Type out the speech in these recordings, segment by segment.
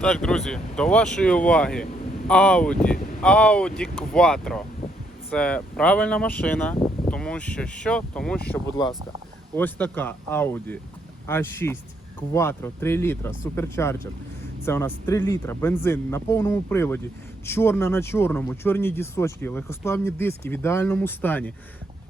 Так, друзі, до вашої уваги Audi, Audi Quattro. Це правильна машина, тому що що? Тому що, будь ласка, ось така Audi A6 Quattro 3 літра Supercharger. Це у нас 3 літра, бензин на повному приводі, чорна на чорному, чорні дісочки, легкосплавні диски в ідеальному стані.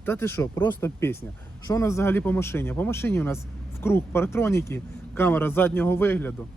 Та ти що, просто пісня. Що у нас взагалі по машині? По машині у нас в круг партроніки, камера заднього вигляду,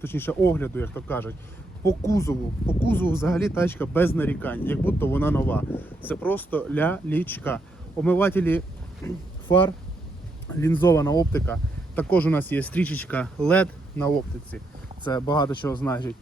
точніше огляду, як то кажуть. По кузову, по кузову взагалі тачка без нарікань, як будто вона нова. Це просто ля-лічка. Омивателі фар, лінзована оптика. Також у нас є стрічечка LED на оптиці. Це багато чого значить.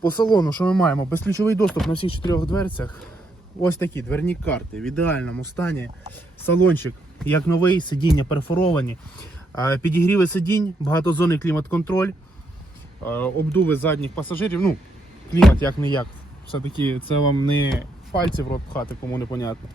По салону, що ми маємо? Безключовий доступ на всіх чотирьох дверцях. Ось такі дверні карти в ідеальному стані. Салончик як новий, сидіння перфоровані. Підігріви сидінь, багатозонний клімат-контроль, обдуви задніх пасажирів. Ну, клімат як не як. Все-таки це вам не пальці в рот пхати, кому непонятно.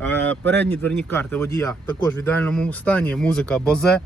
Е, Передні дверні карти водія також в ідеальному стані, музика Bose,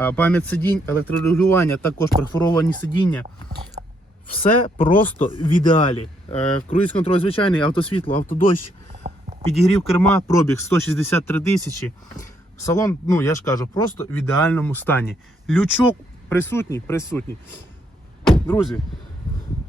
е, пам'ять сидінь, електрорегулювання, також перфоровані сидіння. Все просто в ідеалі. Е, Круїз контроль звичайний, автосвітло, автодощ, підігрів керма, пробіг 163 тисячі. Салон, ну я ж кажу, просто в ідеальному стані. Лючок присутній, присутній. Друзі,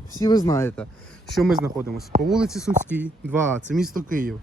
всі ви знаєте, що ми знаходимося по вулиці Сумській, 2А, це місто Київ.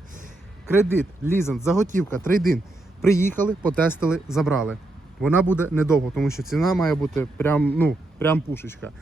Кредит, лізинг, заготівка, трейдин. Приїхали, потестили, забрали. Вона буде недовго, тому що ціна має бути прям, ну, прям пушечка.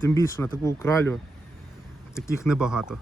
Тим більше на таку кралю таких небагато.